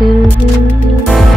to